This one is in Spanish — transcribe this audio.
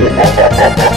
Ha!